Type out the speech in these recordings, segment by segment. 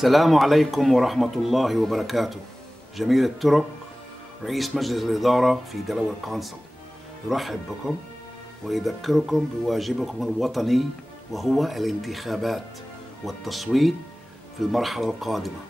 السلام عليكم ورحمة الله وبركاته. جميل الترك رئيس مجلس الإدارة في دلاوير كونسل يرحب بكم ويذكركم بواجبكم الوطني وهو الانتخابات والتصويت في المرحلة القادمة.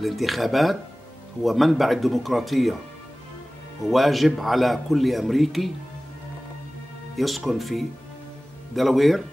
الانتخابات هو منبع الديمقراطية وواجب على كل أمريكي يسكن في دلاوير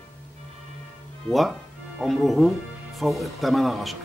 وعمره فوق الثمان عشر.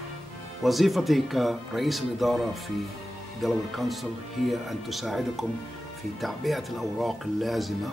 وظيفتي كرئيس الإدارة في Delaware Council هي أن تساعدكم في تعبئة الأوراق اللازمة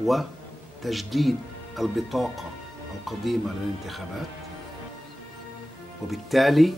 وتجديد البطاقة القديمة للانتخابات. وبالتالي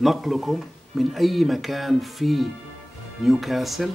نقلكم من أي مكان في نيوكاسل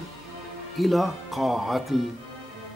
إلى قاعة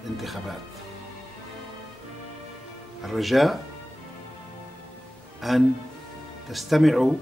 الانتخابات. الرجاء أن تستمعوا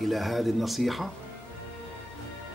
إلى هذه النصيحة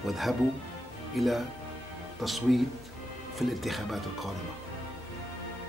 واذهبوا إلى تصويت في الانتخابات القادمة.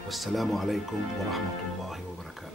والسلام عليكم ورحمة الله وبركاته.